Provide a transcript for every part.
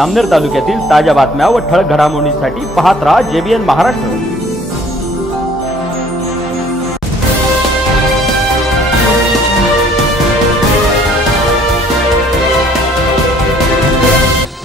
अमनेर तालुक्यातील ताज्या बातम्या व ठळक घडामोडींसाठी पाहत राहा जेबीएन महाराष्ट्र.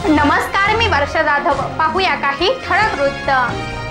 नमस्कार मी वर्षा जाधव. पाहूया काही ठळक वृत्त.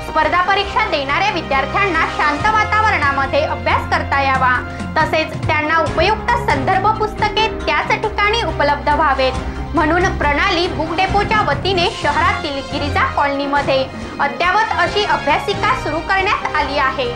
स्पर्धा परीक्षा देणाऱ्या विद्यार्थ्यांना शांत वातावरणामध्ये अभ्यास करता यावा. तसेच त्यांना उपयुक्त संदर्भ पुस्तके त्याच ठिकाणी उपलब्ध व्हावेत. म्हणून प्रणाली बुक डेपोच्या वतीने शहरातील गिरिजा कॉलनीमध्ये अद्यावत अशी अभ्यासिका सुरू करण्यात आली आहे.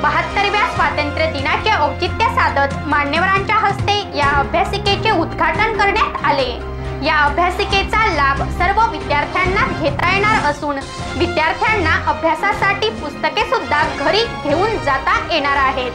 बहात्तरव्या स्वातंत्र्य दिनाचे औचित्य साधत मान्यवरांच्या हस्ते या अभ्यासिकेचे उद्घाटन करण्यात आले. या अभ्यासिकेचा लाभ सर्व विद्यार्थ्यांना घेता येणार असून विद्यार्थ्यांना अभ्यासासाठी पुस्तके सुद्धा घरी घेऊन जाता येणार आहेत.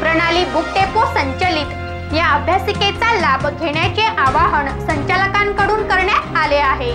प्रणाली बुक डेपो संचलित. या अभ्यासिकेचा लाभ घेण्याचे आवाहन संचालकांकडून करण्यात आले आहे.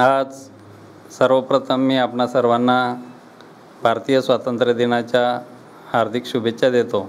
आज सर्वप्रथम मी आपणा सर्वांना भारतीय स्वातंत्र्य दिनाच्या हार्दिक शुभेच्छा देतो.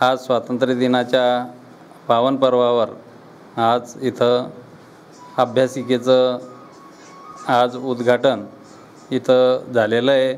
आज स्वातंत्र्य दिनाच्या पावन पर्वावर आज इथं अभ्यासिकेचं आज उद्घाटन इथं झालेलं आहे.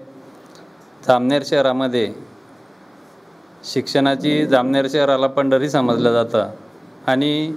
जामनेर शहरामध्ये शिक्षणाची जामनेर शहराला पंढरी समजलं जातं. आणि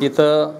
इथं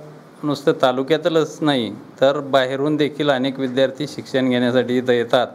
नुसतं तालुक्यातलंच नाही तर बाहेरून देखील अनेक विद्यार्थी शिक्षण घेण्यासाठी इथं येतात.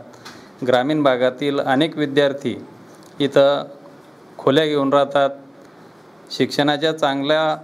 ग्रामीण भागातील अनेक विद्यार्थी इथं खोल्या घेऊन राहतात. शिक्षणाच्या चांगल्या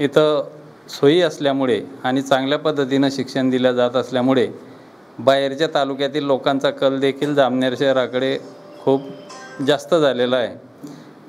इथं सोयी असल्यामुळे आणि चांगल्या पद्धतीनं शिक्षण दिलं जात असल्यामुळे बाहेरच्या तालुक्यातील लोकांचा कल देखील जामनेर शहराकडे खूप जास्त झालेला आहे.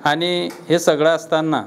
आणि हे सगळं असताना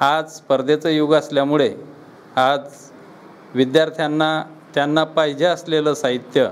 आज स्पर्धेचं युग असल्यामुळे आज विद्यार्थ्यांना त्यांना पाहिजे असलेलं साहित्य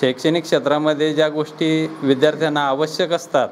शैक्षणिक क्षेत्रामध्ये ज्या गोष्टी विद्यार्थ्यांना आवश्यक असतात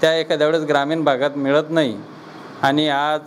त्या एखाद्या वेळेस ग्रामीण भागात मिळत नाही. आणि आज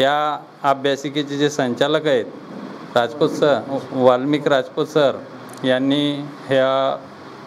या अभ्यासिकेचे जे संचालक आहेत राजपूत सर वाल्मिक राजपूत सर यांनी ह्या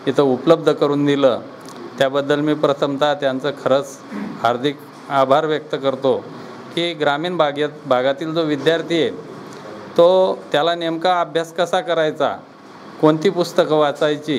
इथं उपलब्ध करून दिलं. त्याबद्दल मी प्रथमतः त्यांचं खरंच हार्दिक आभार व्यक्त करतो की ग्रामीण भागात भागातील जो विद्यार्थी आहे तो त्याला नेमका अभ्यास कसा करायचा कोणती पुस्तकं वाचायची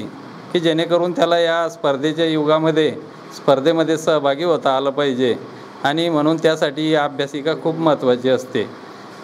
की जेणेकरून त्याला या स्पर्धेच्या युगामध्ये स्पर्धेमध्ये सहभागी होता आलं पाहिजे. आणि म्हणून त्यासाठी अभ्यासिका खूप महत्त्वाची असते.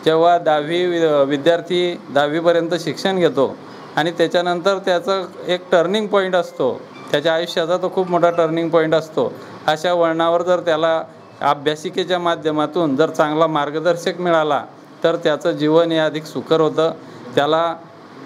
जेव्हा दहावी विद्यार्थी दहावीपर्यंत शिक्षण घेतो आणि त्याच्यानंतर त्याचं एक टर्निंग पॉईंट असतो. त्याच्या आयुष्याचा तो खूप मोठा टर्निंग पॉईंट असतो. अशा वळणावर जर त्याला अभ्यासिकेच्या माध्यमातून जर चांगला मार्गदर्शक मिळाला तर त्याचं जीवन हे अधिक सुकर होतं. त्याला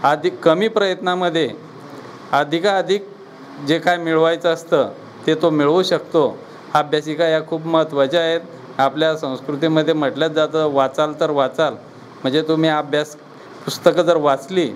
अधिक कमी प्रयत्नामध्ये अधिकाधिक जे काय मिळवायचं असतं ते तो मिळवू शकतो. अभ्यासिका या खूप महत्त्वाच्या आहेत. आपल्या संस्कृतीमध्ये म्हटलंच जातं वाचाल तर वाचाल. म्हणजे तुम्ही अभ्यास पुस्तकं जर वाचली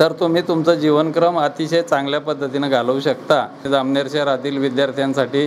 तर तुम्ही तुमचा जीवनक्रम अतिशय चांगल्या पद्धतीनं घालवू शकता. जामनेर शहरातील विद्यार्थ्यांसाठी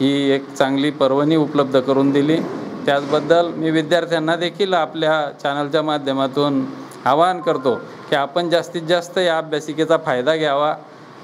ही एक चांगली पर्वणी उपलब्ध करून दिली. त्याचबद्दल मी विद्यार्थ्यांना देखील आपल्या चॅनलच्या माध्यमातून आवाहन करतो की आपण जास्तीत जास्त या अभ्यासिकेचा फायदा घ्यावा.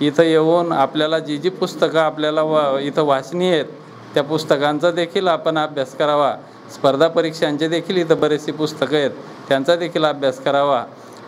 इथं येऊन आपल्याला जी जी पुस्तकं आपल्याला वा इथं वाचनी आहेत त्या पुस्तकांचा देखील आपण अभ्यास करावा. स्पर्धा परीक्षांचे देखील इथं बरेचशी पुस्तकं आहेत त्यांचा देखील अभ्यास करावा.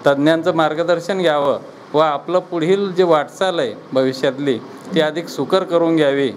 तज्ज्ञांचं मार्गदर्शन घ्यावं व आपलं पुढील जे वाटचाल आहे भविष्यातली ती अधिक सुकर करून घ्यावी.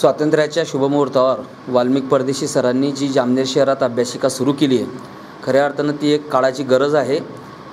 स्वातंत्र्याच्या शुभमुहूर्तावर वाल्मिक परदेशी सरांनी जी जामनेर शहरात अभ्यासिका सुरू केली आहे खऱ्या अर्थानं ती एक काळाची गरज आहे.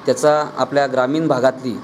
त्याचा आपल्या ग्रामीण भागातली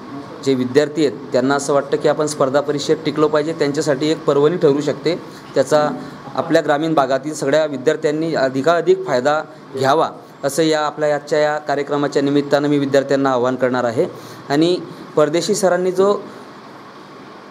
जे विद्यार्थी आहेत त्यांना असं वाटतं की आपण स्पर्धा परीक्षेत टिकलो पाहिजे. त्यांच्यासाठी एक पर्वणी ठरू शकते. त्याचा आपल्या ग्रामीण भागातील सगळ्या विद्यार्थ्यांनी अधिकाधिक फायदा घ्यावा असं या आपल्या आजच्या या कार्यक्रमाच्या निमित्तानं मी विद्यार्थ्यांना आवाहन करणार आहे. आणि परदेशी सरांनी जो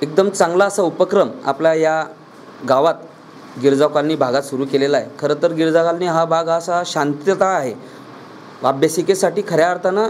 एकदम चांगला असा उपक्रम आपल्या या गावात गिरजा कॉलनी भागात सुरू केलेला आहे. खरं तर गिरजा कॉलनी हा भाग असा शांतता आहे. अभ्यासिकेसाठी खऱ्या अर्थानं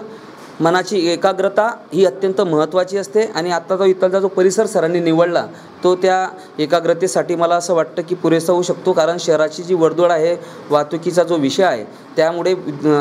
मनाची एकाग्रता ही अत्यंत महत्त्वाची असते आणि आत्ताचा इथलचा जो परिसर सरांनी निवडला तो त्या एकाग्रतेसाठी मला असं वाटतं की पुरेसा होऊ शकतो. कारण शहराची जी वर्दळ आहे वाहतुकीचा जो विषय आहे त्यामुळे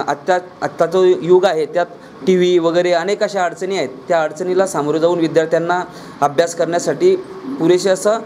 आत्ता आत्ता जो युग आहे त्यात टी व्ही वगैरे अनेक अशा अडचणी आहेत. त्या अडचणीला सामोरं जाऊन विद्यार्थ्यांना अभ्यास करण्यासाठी पुरेसे असं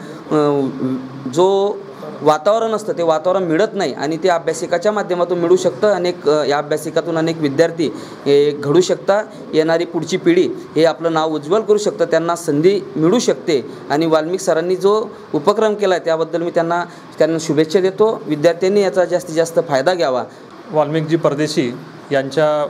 जो वातावरण असतं ते वातावरण मिळत नाही आणि ते अभ्यासिकाच्या माध्यमातून मिळू शकतं. अनेक या अभ्यासिकातून अनेक विद्यार्थी हे घडू शकता. येणारी पुढची पिढी हे आपलं नाव उज्ज्वल करू शकतं. त्यांना संधी मिळू शकते. आणि वाल्मिक सरांनी जो उपक्रम केला आहे त्याबद्दल मी त्यांना त्यांना शुभेच्छा देतो. विद्यार्थ्यांनी याचा जास्तीत जास्त फायदा घ्यावा. वाल्मिकजी परदेशी यांच्या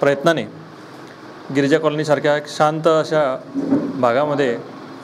प्रयत्नाने गिरिजा कॉलनीसारख्या शांत अशा भागामध्ये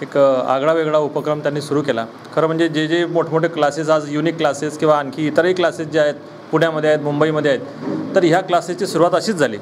एक आगळा वेगळा उपक्रम त्यांनी सुरू केला. खरं म्हणजे जे जे मोठमोठे क्लासेस आज युनिक क्लासेस किंवा आणखी इतरही क्लासेस जे आहेत पुण्यामध्ये आहेत मुंबईमध्ये आहेत तर ह्या क्लासेसची सुरुवात अशीच झाली.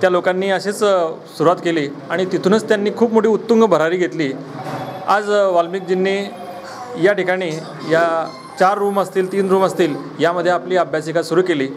त्या लोकांनी अशीच सुरुवात केली आणि तिथूनच त्यांनी खूप मोठी उत्तुंग भरारी घेतली. आज वाल्मिकजींनी या ठिकाणी या चार रूम असतील तीन रूम असतील यामध्ये आपली अभ्यासिका सुरू केली.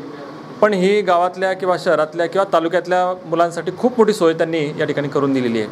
पण ही गावातल्या किंवा शहरातल्या किंवा तालुक्यातल्या मुलांसाठी खूप मोठी सोय त्यांनी या ठिकाणी करून दिलेली आहे.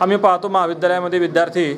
आम्ही पाहतो महाविद्यालयामध्ये विद्यार्थी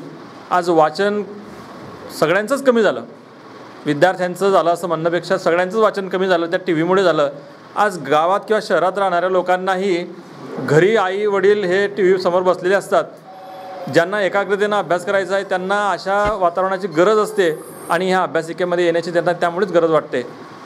आज वाचन सगळ्यांचंच कमी झालं. विद्यार्थ्यांचं झालं असं म्हणण्यापेक्षा सगळ्यांचंच वाचन कमी झालं त्या टी व्हीमुळे झालं. आज गावात किंवा शहरात राहणाऱ्या लोकांनाही घरी आई वडील हे टी व्ही समोर बसलेले असतात. ज्यांना एकाग्रतेनं अभ्यास करायचा आहे त्यांना अशा वातावरणाची गरज असते आणि ह्या अभ्यासिकेमध्ये येण्याची त्यांना त्यामुळेच गरज वाटते.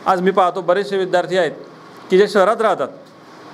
आज मी पाहतो बरेचसे विद्यार्थी आहेत की जे शहरात राहतात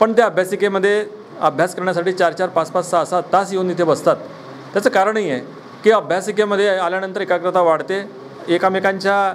पण त्या अभ्यासिकेमध्ये अभ्यास करण्यासाठी चार चार पाच पाच सहा सहा तास येऊन इथे बसतात. त्याचं कारणही आहे की अभ्यासिकेमध्ये आल्यानंतर एकाग्रता वाढते. एकामेकांच्या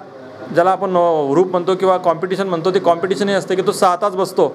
ज्याला आपण रूप म्हणतो किंवा कॉम्पिटिशन म्हणतो ते कॉम्पिटिशन हे असते की तो सहा तास बसतो.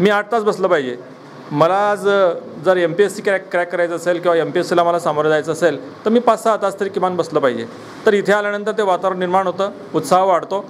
मी आठ तास बसलं पाहिजे. मला आज जर M P S C crack crack करायचं असेल किंवा एम पी एस सीला मला सामोरं जायचं असेल तर मी पाच सहा तास तरी किमान बसलं पाहिजे. तर इथे आल्यानंतर ते वातावरण निर्माण होतं उत्साह वाढतो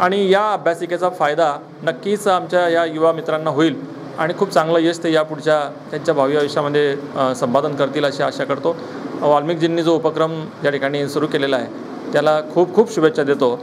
आणि या अभ्यासिकेचा फायदा नक्कीच आमच्या या युवा मित्रांना होईल. आणि खूप चांगलं यश ते यापुढच्या त्यांच्या भावी आयुष्यामध्ये संपादन करतील अशी आशा करतो. वाल्मिकजींनी जो उपक्रम या ठिकाणी सुरू केलेला आहे त्याला खूप खूप शुभेच्छा देतो.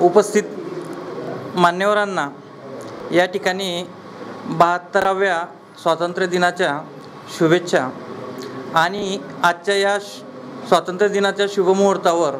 उपस्थित मान्यवरांना या ठिकाणी बहात्तराव्या स्वातंत्र्य दिनाच्या शुभेच्छा आणि आजच्या या श- स्वातंत्र्य दिनाच्या शुभमुहूर्तावर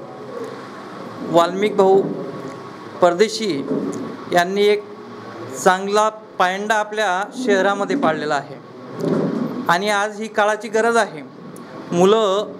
वाल्मिक भाऊ परदेशी यांनी एक चांगला पायंडा आपल्या शहरामध्ये पाळलेला आहे. आणि आज ही काळाची गरज आहे. मुलं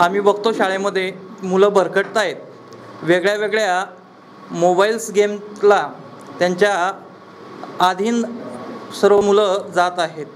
आम्ही बघतो शाळेमध्ये मुलं भरकटत आहेत वेगळ्या वेगळ्या मोबाईल्स गेमला त्यांच्या अधीन सर्व मुलं जात आहेत.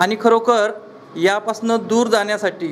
आणि खरोखर यापासनं दूर जाण्यासाठी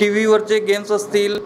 टी व्हीवरचे गेम्स असतील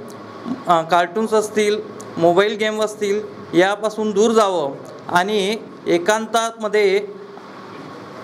कार्टून्स असतील मोबाईल गेम असतील यापासून दूर जावं आणि एकांतामध्ये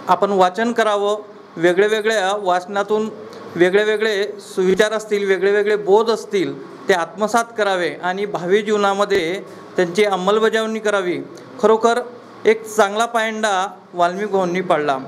आपण वाचन करावं वेगळ्यावेगळ्या वेगळ्या वाचनातून वेगळे वेगळे सुविचार असतील वेगळे वेगळे बोध असतील ते आत्मसात करावे आणि भावी जीवनामध्ये त्यांची अंमलबजावणी करावी. खरोखर एक चांगला पायंडा वाल्मिक भाऊंनी पाडला.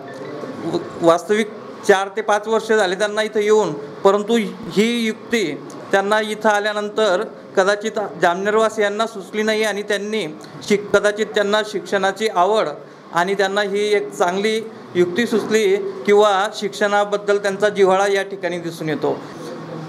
वास्तविक चार ते पाच वर्ष झाले त्यांना इथं येऊन परंतु ही युक्ती त्यांना इथं आल्यानंतर कदाचित जामनेरवासियांना सुचली नाही आणि त्यांनी शिक कदाचित त्यांना शिक्षणाची आवड आणि त्यांना ही एक चांगली युक्ती सुचली किंवा शिक्षणाबद्दल त्यांचा जिव्हाळा या ठिकाणी दिसून येतो.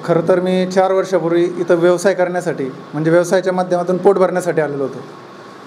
खरं तर मी चार वर्षापूर्वी इथं व्यवसाय करण्यासाठी म्हणजे व्यवसायाच्या माध्यमातून पोट भरण्यासाठी आलेलो होतो.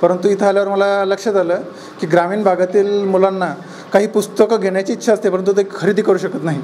परंतु इथं आल्यावर मला लक्षात आलं की ग्रामीण भागातील मुलांना काही पुस्तकं घेण्याची इच्छा असते परंतु ते खरेदी करू शकत नाही.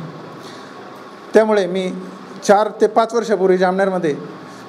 त्यामुळे मी चार ते पाच वर्षापूर्वी जामनेरमध्ये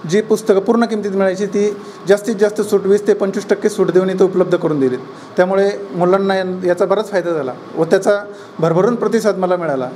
जी पुस्तकं पूर्ण किमतीत मिळायची ती जास्तीत जास्त सूट वीस ते पंचवीस टक्के सूट देऊन इथं उपलब्ध करून दिलीत. त्यामुळे मुलांना याचा बराच फायदा झाला व त्याचा भरभरून प्रतिसाद मला मिळाला.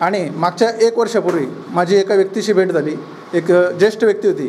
आणि मागच्या एक वर्षापूर्वी माझी एका व्यक्तीशी भेट झाली. एक ज्येष्ठ व्यक्ती होती.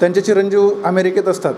त्यांचे चिरंजीव अमेरिकेत असतात.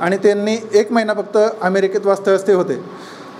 आणि त्यांनी एक महिना फक्त अमेरिकेत वास्तव्यस्ते होते.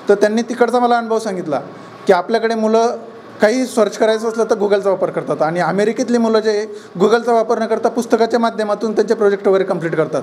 तर त्यांनी तिकडचा मला अनुभव सांगितला की आपल्याकडे मुलं काही सर्च करायचं असलं तर गुगलचा वापर करतात. आणि अमेरिकेतली मुलं जे गुगलचा वापर न करता पुस्तकाच्या माध्यमातून त्यांचे प्रोजेक्ट वगैरे कंप्लीट करतात.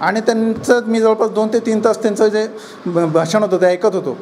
आणि त्यांचं मी जवळपास दोन ते तीन तास त्यांचं जे भाषण होतं ते ऐकत होतो.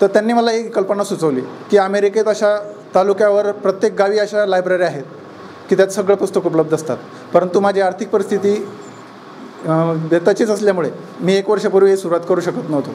तर त्यांनी मला ही कल्पना सुचवली की अमेरिकेत अशा तालुक्यावर प्रत्येक गावी अशा लायब्ररी आहेत की त्यात सगळं पुस्तक उपलब्ध असतात. परंतु माझी आर्थिक परिस्थिती बेताचीच असल्यामुळे मी एक वर्षापूर्वी सुरुवात करू शकत नव्हतो.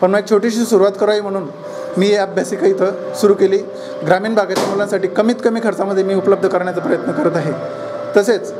पण मग एक छोटीशी सुरुवात करावी म्हणून मी ही अभ्यासिका इथं सुरू केली. ग्रामीण भागातील मुलांसाठी कमीत कमी खर्चामध्ये मी उपलब्ध करण्याचा प्रयत्न करत आहे. तसेच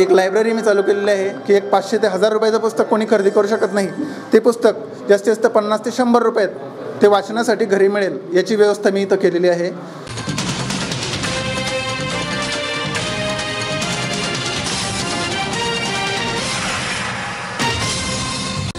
एक लायब्ररी मी चालू केलेली आहे की एक पाचशे ते हजार रुपयाचं पुस्तक कोणी खरेदी करू शकत नाही. ते पुस्तक जास्तीत जास्त पन्नास ते शंभर रुपयात ते वाचण्यासाठी घरी मिळेल याची व्यवस्था मी इथं केलेली आहे.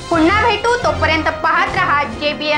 पुन्हा भेटू तोपर्यंत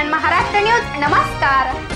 महाराष्ट्र न्यूज. नमस्कार.